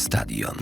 Stadion.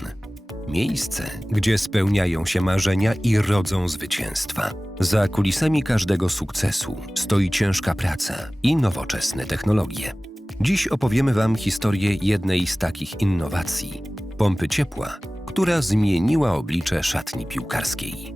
Miejsce, gdzie spełniają się marzenia i rodzą zwycięstwa. Za kulisami każdego sukcesu stoi ciężka praca i nowoczesne technologie. Dziś opowiemy Wam historię jednej z takich innowacji pompy ciepła, która zmieniła oblicze szatni piłkarskiej.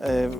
E,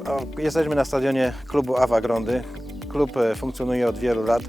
Jesteśmy na stadionie klubu Awa Grądy. Klub e, funkcjonuje od wielu lat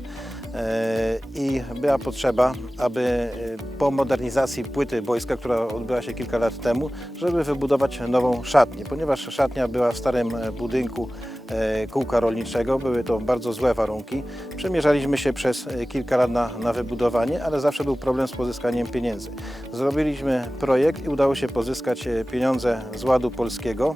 e, i była potrzeba, aby e, po modernizacji płyty boiska, która odbyła się kilka lat temu, żeby wybudować nową szatnię, ponieważ szatnia była w starym e, budynku e, kółka rolniczego, były to bardzo złe warunki. Przemierzaliśmy się przez e, kilka lat na, na wybudowanie, ale zawsze był problem z pozyskaniem pieniędzy. Zrobiliśmy projekt i udało się pozyskać pieniądze z Ładu Polskiego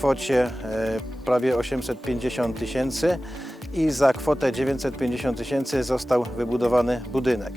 kwocie e, prawie 850 tysięcy i za kwotę 950 tysięcy został wybudowany budynek.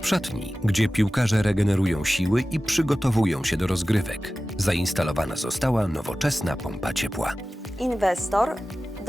W szatni, gdzie piłkarze regenerują siły i przygotowują się do rozgrywek, zainstalowana została nowoczesna pompa ciepła. Inwestor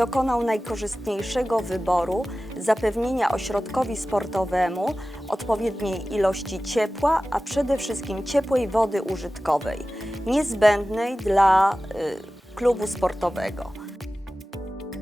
dokonał najkorzystniejszego wyboru zapewnienia ośrodkowi sportowemu odpowiedniej ilości ciepła, a przede wszystkim ciepłej wody użytkowej, niezbędnej dla y, klubu sportowego.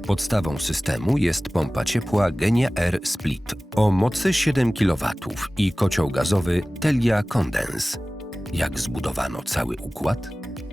Podstawą systemu jest pompa ciepła Genia Air Split o mocy 7 kW i kocioł gazowy Telia Condens. Jak zbudowano cały układ?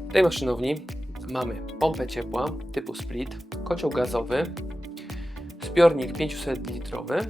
W tej maszynowni mamy pompę ciepła typu split, kocioł gazowy, zbiornik 500-litrowy,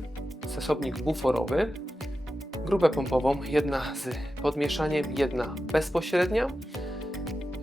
zasobnik buforowy, grupę pompową, jedna z podmieszaniem, jedna bezpośrednia.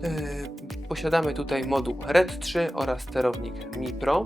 Yy, Posiadamy tutaj moduł RED 3 oraz sterownik Mi Pro.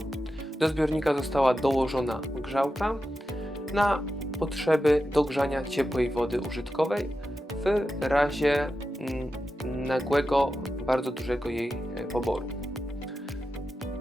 Do zbiornika została dołożona grzałka na potrzeby dogrzania ciepłej wody użytkowej w razie mm, nagłego, bardzo dużego jej e, poboru.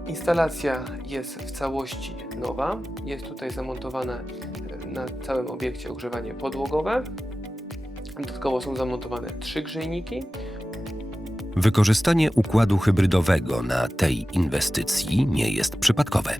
Instalacja jest w całości nowa. Jest tutaj zamontowane e, na całym obiekcie ogrzewanie podłogowe. Dodatkowo są zamontowane trzy grzejniki. Wykorzystanie układu hybrydowego na tej inwestycji nie jest przypadkowe.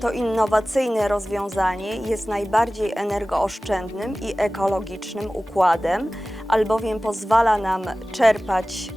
To innowacyjne rozwiązanie jest najbardziej energooszczędnym i ekologicznym układem, albowiem pozwala nam czerpać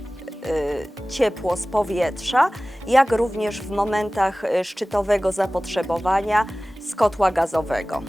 ciepło z powietrza, jak również w momentach y, szczytowego zapotrzebowania z kotła gazowego.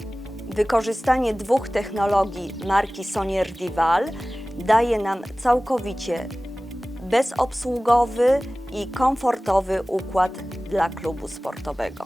Wykorzystanie dwóch technologii marki Sonier Dival daje nam całkowicie bezobsługowy i komfortowy układ dla klubu sportowego.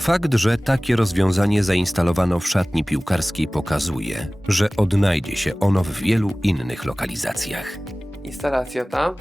Fakt, że takie rozwiązanie zainstalowano w szatni piłkarskiej pokazuje, że odnajdzie się ono w wielu innych lokalizacjach. Instalacja ta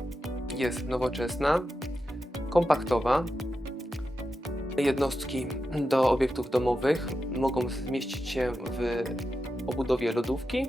jest nowoczesna, kompaktowa. Jednostki do obiektów domowych mogą zmieścić się w obudowie lodówki.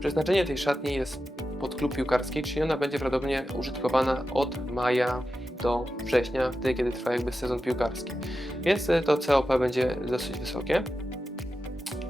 Przeznaczenie tej szatni jest pod klub piłkarski, czyli ona będzie prawdopodobnie użytkowana od maja do września, wtedy kiedy trwa jakby sezon piłkarski. Więc e, to COP będzie dosyć wysokie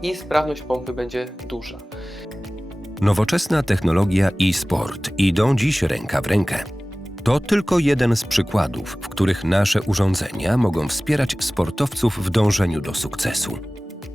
i sprawność pompy będzie duża. Nowoczesna technologia i sport idą dziś ręka w rękę. To tylko jeden z przykładów, w których nasze urządzenia mogą wspierać sportowców w dążeniu do sukcesu.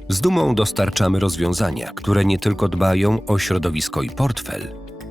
Z dumą dostarczamy rozwiązania, które nie tylko dbają o środowisko i portfel,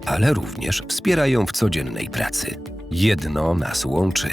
ale również wspierają w codziennej pracy. Jedno nas łączy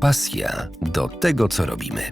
pasja do tego, co robimy.